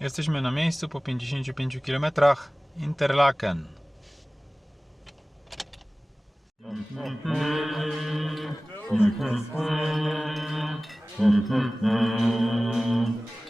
Jesteśmy na miejscu po 55 km Interlaken.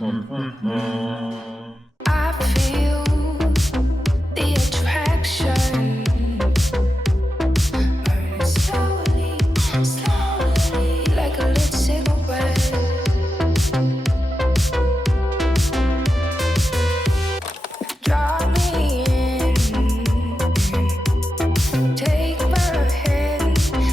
I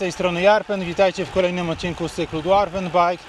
tej strony Jarpen. Witajcie w kolejnym odcinku z cyklu Dwarven Bike.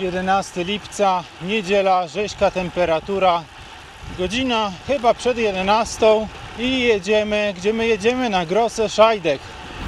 11 lipca, niedziela, rzeźka temperatura. Godzina chyba przed 11 i jedziemy. Gdzie my jedziemy? Na Grosse Szajdek.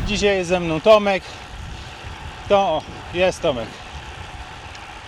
Dzisiaj jest ze mną Tomek. To o, jest Tomek.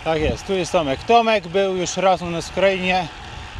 Tak jest, tu jest Tomek. Tomek był już raz u nas w krainie.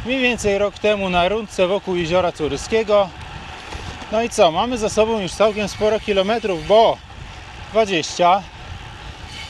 Mniej więcej rok temu na rundce wokół Jeziora Curyskiego. No i co? Mamy za sobą już całkiem sporo kilometrów, bo 20.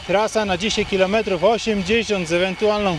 Trasa na 10 km 80 z ewentualną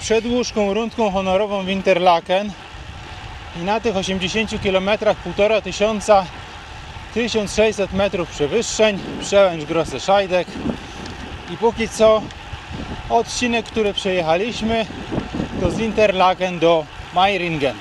przedłużką rundką honorową w Interlaken. I na tych 80 km 1,5 tysiąca 1600 metrów przewyższeń, przełęcz Grosse Szajdek. I póki co odcinek, który przejechaliśmy to z Interlaken do Meiringen.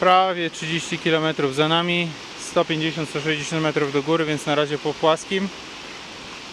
Prawie 30 km za nami, 150-160 metrów do góry, więc na razie po płaskim.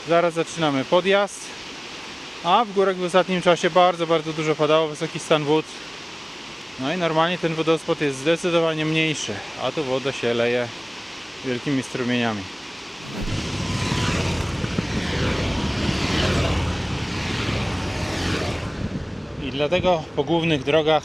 Zaraz zaczynamy podjazd. A w górach w ostatnim czasie bardzo, bardzo dużo padało, wysoki stan wód. No i normalnie ten wodospad jest zdecydowanie mniejszy, a tu woda się leje wielkimi strumieniami. I dlatego po głównych drogach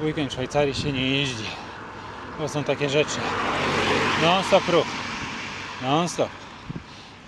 w weekend w Szwajcarii się nie jeździ. Bo są takie rzeczy. Non stop ruch. Non stop.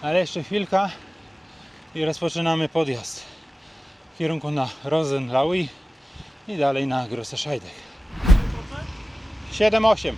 Ale jeszcze chwilka i rozpoczynamy podjazd w kierunku na Rosenlaui i dalej na Grosse Scheidek. 7-8.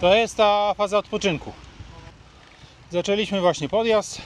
To jest ta faza odpoczynku. Zaczęliśmy właśnie podjazd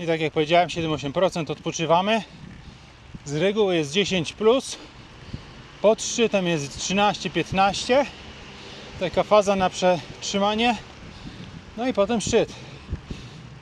i tak jak powiedziałem 7-8% odpoczywamy. Z reguły jest 10 plus. Pod szczytem jest 13-15. Taka faza na przetrzymanie. No i potem szczyt.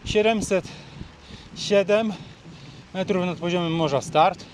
707 metrów nad poziomem morza start.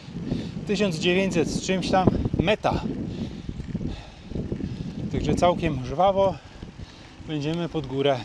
1900 z czymś tam meta. Także całkiem żwawo będziemy pod górę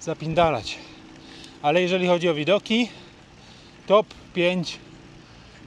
zapindalać. Ale jeżeli chodzi o widoki, top 5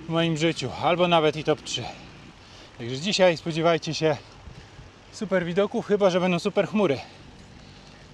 w moim życiu, albo nawet i top 3. Także dzisiaj spodziewajcie się super widoków, chyba że będą super chmury.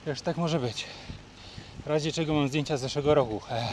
Też tak może być. W razie czego mam zdjęcia z zeszłego roku. E.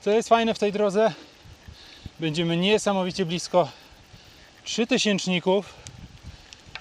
Co jest fajne w tej drodze, będziemy niesamowicie blisko 3000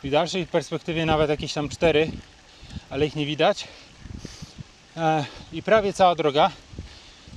w dalszej perspektywie nawet jakieś tam 4, ale ich nie widać. E, I prawie cała droga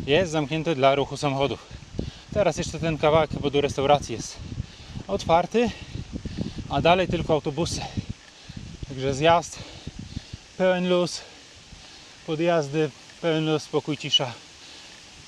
jest zamknięta dla ruchu samochodów. Teraz jeszcze ten kawałek bo do restauracji jest otwarty, a dalej tylko autobusy. Także zjazd pełen luz, podjazdy pełen luz, spokój, cisza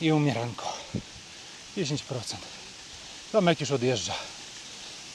i umieranko. 10%. Tomek już odjeżdża.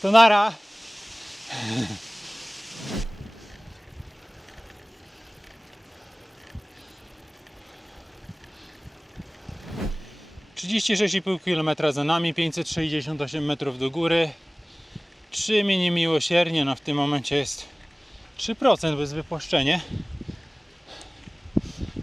To nara. Trzydzieści sześć i pół kilometra za nami, 568 metrów do góry. Patrzy mi niemiłosiernie, no w tym momencie jest 3% bez wypłaszczenie.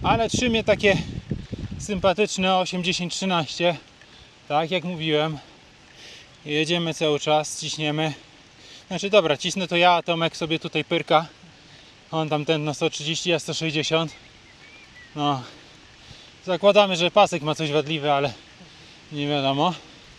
Ale trzymie takie sympatyczne 8-10-13. Tak jak mówiłem. Jedziemy cały czas, ciśniemy. Znaczy dobra, cisnę to ja, a Tomek sobie tutaj pyrka. On tam ten na 130, ja 160. No. Zakładamy, że pasek ma coś wadliwe, ale nie wiadomo.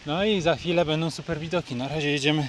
No i za chwilę będą super widoki. Na razie jedziemy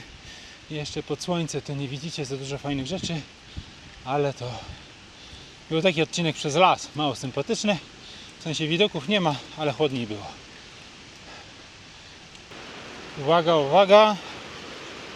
jeszcze pod słońce, to nie widzicie za dużo fajnych rzeczy, ale to był taki odcinek przez las, mało sympatyczny. W sensie widoków nie ma, ale chłodniej było. Uwaga, uwaga.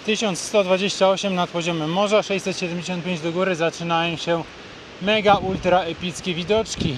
1128 nad poziomem morza, 675 do góry zaczynają się mega ultra epickie widoczki.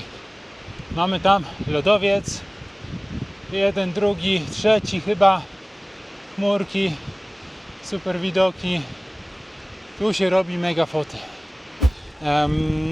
Mamy tam lodowiec, jeden, drugi, trzeci chyba, chmurki, super widoki. Tu się robi mega foty.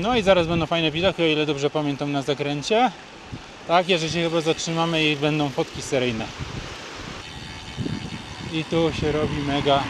No i zaraz będą fajne widoki, o ile dobrze pamiętam na zakręcie. Tak, jeżeli się chyba zatrzymamy i będą fotki seryjne. I tu się robi mega,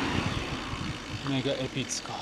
mega epicko.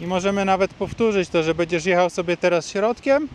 I możemy nawet powtórzyć to, że będziesz jechał sobie teraz środkiem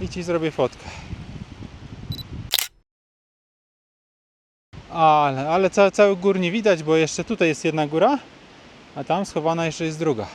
i ci zrobię fotkę. Ale, ale gór nie widać, bo jeszcze tutaj jest jedna góra, a tam schowana jeszcze jest druga.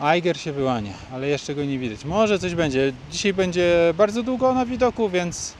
Eiger się wyłania, ale jeszcze go nie widać. Może coś będzie. Dzisiaj będzie bardzo długo na widoku, więc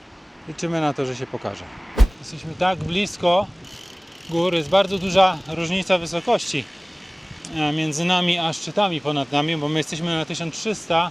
liczymy na to, że się pokaże. Jesteśmy tak blisko góry, jest bardzo duża różnica wysokości e, między nami a szczytami ponad nami, bo my jesteśmy na 1300,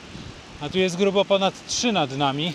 a tu jest grubo ponad 3 nad nami,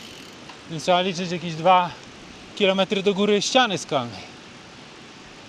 więc trzeba liczyć jakieś 2 km do góry ściany skalnej.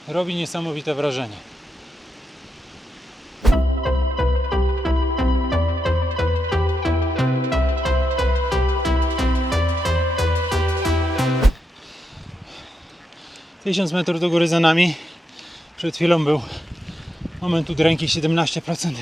Robi niesamowite wrażenie. Tysiąc metrów do góry za nami. Przed chwilą był moment udręki 17%.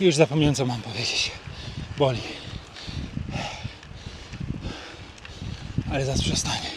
I Już zapomniałem co mam powiedzieć. Boli. Ale zaraz przestanie.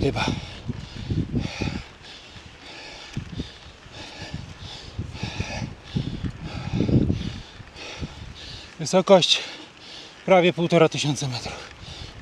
Chyba. Wysokość prawie półtora tysiąca metrów.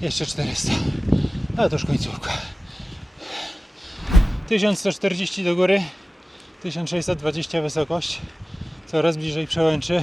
Jeszcze 400. Ale to już końcówka. 1140 do góry, 1620 wysokość, coraz bliżej przełęczy.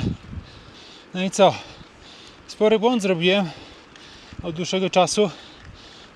No i co? Spory błąd zrobiłem od dłuższego czasu.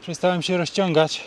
Przestałem się rozciągać,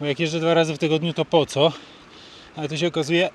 bo jak jeżdżę dwa razy w tygodniu, to po co? Ale tu się okazuje,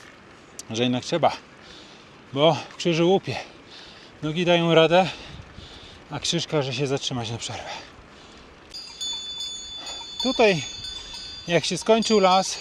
że jednak trzeba, bo w krzyżu łupie. Nogi dają radę, a krzyż każe się zatrzymać na przerwę. Tutaj jak się skończył las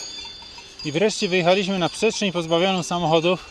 i wreszcie wyjechaliśmy na przestrzeń pozbawioną samochodów,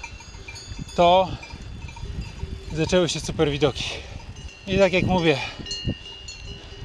to zaczęły się super widoki. I tak jak mówię,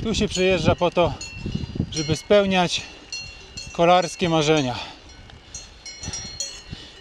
tu się przyjeżdża po to, żeby spełniać kolarskie marzenia.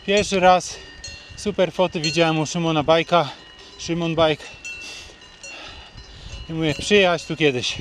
Pierwszy raz super foty widziałem u Szymona Bajka, Szymon Bike. I mówię, przyjechać tu kiedyś.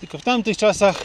Tylko w tamtych czasach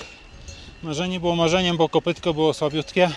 Marzenie było marzeniem, bo kopytko było słabiutkie,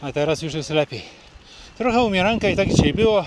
a teraz już jest lepiej. Trochę umieranka i tak dzisiaj było,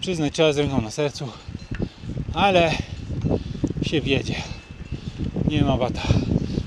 przyznać trzeba z ręką na sercu, ale się wiedzie. Nie ma bata.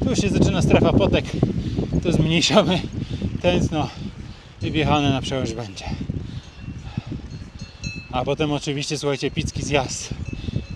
Tu się zaczyna strefa potek, to zmniejszamy tętno i wjechane na przełęcz będzie. A potem oczywiście, słuchajcie, picki zjazd.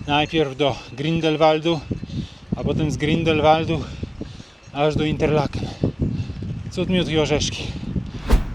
Najpierw do Grindelwaldu, a potem z Grindelwaldu aż do Interlaken. Cud, miód i orzeszki.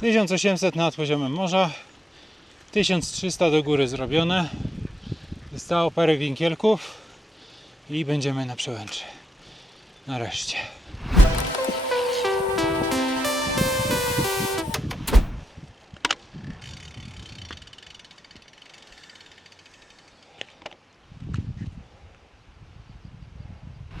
1800 nad poziomem morza, 1300 do góry zrobione. Zostało parę winkielków i będziemy na przełęczy. Nareszcie.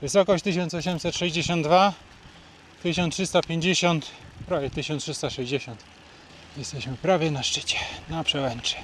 Wysokość 1862, 1350, prawie 1360. Jesteśmy prawie na szczycie, na przełęczy.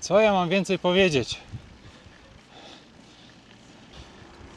Co ja mam więcej powiedzieć?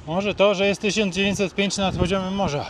Może to, że jest 1905 nad poziomem morza.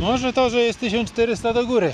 Może to, że jest 1400 do góry.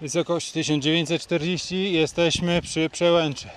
Wysokość 1940 jesteśmy przy przełęczy.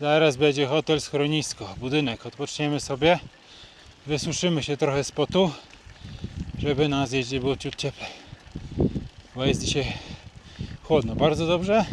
Zaraz będzie hotel schronisko, budynek. Odpoczniemy sobie, wysuszymy się trochę z potu, żeby na zjeździe było ciut cieplej. Bo jest dzisiaj chłodno, bardzo dobrze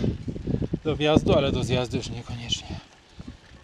do wjazdu, ale do zjazdu już niekoniecznie.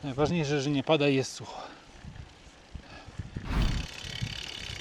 Najważniejsze, że nie pada i jest sucho.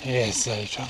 Jest zaliczone.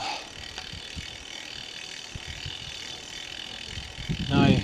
No i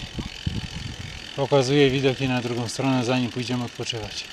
pokazuję widoki na drugą stronę, zanim pójdziemy odpoczywać.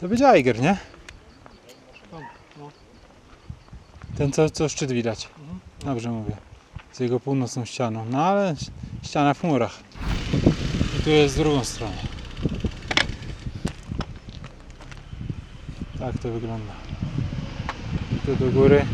To będzie Eiger, nie? Ten co, co szczyt widać. Dobrze mówię. Z jego północną ścianą. No ale ściana w chmurach. I tu jest z drugą stronę. Tak to wygląda. I tu do góry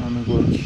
mamy górki.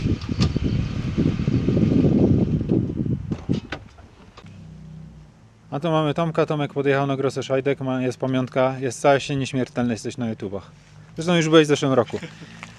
A tu mamy Tomka. Tomek podjechał na Grosse Szajdek. Jest pamiątka. Jest całe się nieśmiertelny. Jesteś na YouTubach. Zresztą już byłeś w zeszłym roku.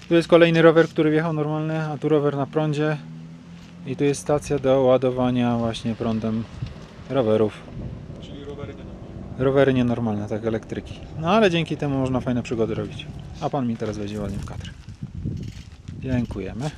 Tu jest kolejny rower, który wjechał normalny, a tu rower na prądzie. I tu jest stacja do ładowania właśnie prądem rowerów. Czyli rowery nie Rowery nienormalne, tak, elektryki. No ale dzięki temu można fajne przygody robić. A pan mi teraz wejdzie ładnie w kadr. Dziękujemy.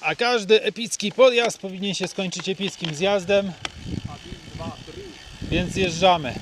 A każdy epicki podjazd powinien się skończyć epickim zjazdem. Więc zjeżdżamy.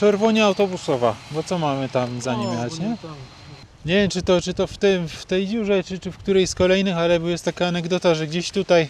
Czerwonia autobusowa, bo co mamy tam za nim jechać, nie? Nie wiem, czy to, czy to w, tym, w tej dziurze, czy, czy w którejś z kolejnych, ale jest taka anegdota, że gdzieś tutaj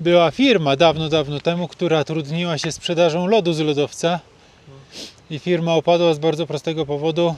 była firma dawno, dawno temu, która trudniła się sprzedażą lodu z lodowca i firma upadła z bardzo prostego powodu.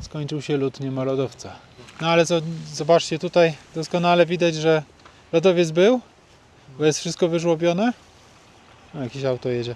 Skończył się lód, nie ma lodowca. No ale co, zobaczcie tutaj, doskonale widać, że lodowiec był, bo jest wszystko wyżłobione. O, jakieś auto jedzie.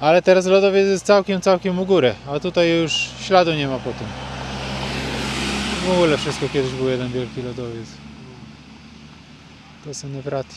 Ale teraz lodowiec jest całkiem, całkiem u góry, a tutaj już śladu nie ma po tym. W ogóle wszystko kiedyś był jeden wielki lodowiec. To są wraty.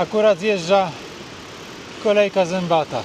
Akurat zjeżdża kolejka zębata.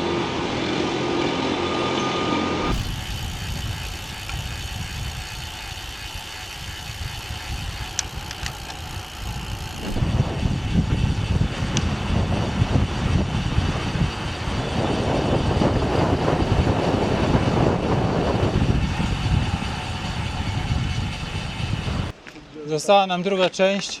Została nam druga część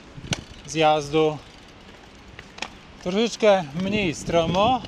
zjazdu. Troszeczkę mniej stromo.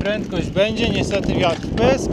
Prędkość będzie, niestety wiatr pysk,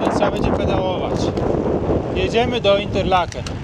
więc trzeba będzie pedałować. Jedziemy do Interlaken.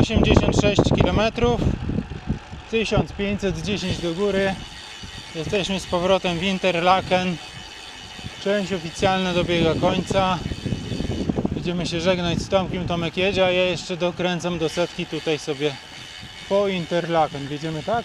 Osiemdziesiąt sześć kilometrów, 1510 do góry. Jesteśmy z powrotem w Interlaken. Część oficjalna dobiega końca. Będziemy się żegnać z Tomkiem. Tomek jedzie, a ja jeszcze dokręcam do setki tutaj sobie po Interlaken. Jedziemy tak?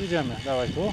Jedziemy, dawaj tu.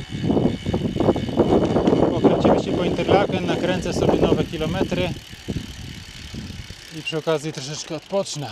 Pokręcimy się po Interlaken, nakręcę sobie nowe kilometry i przy okazji troszeczkę odpocznę.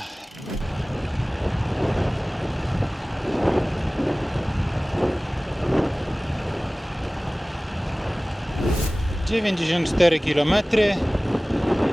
Dziewięćdziesiąt cztery kilometry.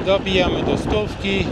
Dobijamy do stówki.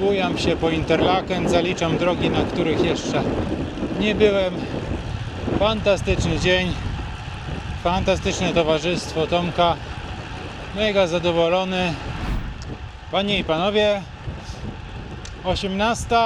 Bujam się po Interlaken, zaliczam drogi, na których jeszcze nie byłem. Fantastyczny dzień, fantastyczne towarzystwo Tomka Mega zadowolony. Panie i panowie, 18,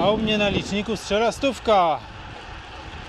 a u mnie na liczniku strzela stówka.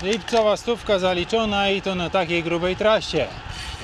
Lipcowa stówka zaliczona i to na takiej grubej trasie.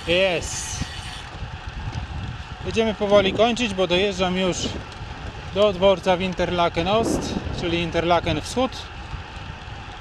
Jest. Będziemy powoli kończyć, bo dojeżdżam już do dworca w Interlaken Ost, czyli Interlaken Wschód.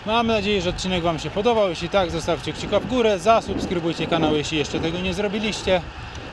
Mam nadzieję, że odcinek Wam się podobał. Jeśli tak, zostawcie kciuka w górę, zasubskrybujcie kanał, jeśli jeszcze tego nie zrobiliście.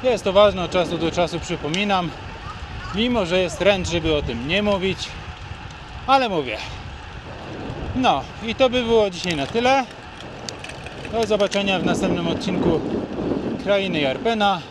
Jest to ważne, od czasu do czasu przypominam. Mimo, że jest trend, żeby o tym nie mówić, ale mówię. No i to by było dzisiaj na tyle. Do zobaczenia w następnym odcinku Krainy Jarpena.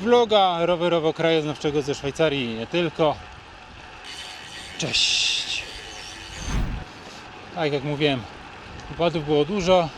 Vloga rowerowo-krajoznawczego ze Szwajcarii i nie tylko. Cześć! Tak jak mówiłem, upadów było dużo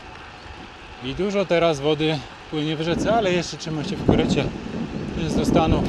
i dużo teraz wody płynie w rzece, ale jeszcze trzyma się w korecie, więc do stanów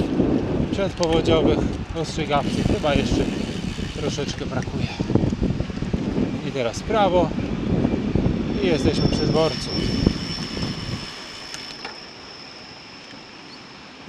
przedpowodziowych, ostrzegawczych chyba jeszcze troszeczkę brakuje. I teraz prawo i jesteśmy przy dworcu.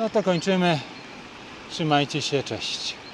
No to kończymy. Trzymajcie się, cześć.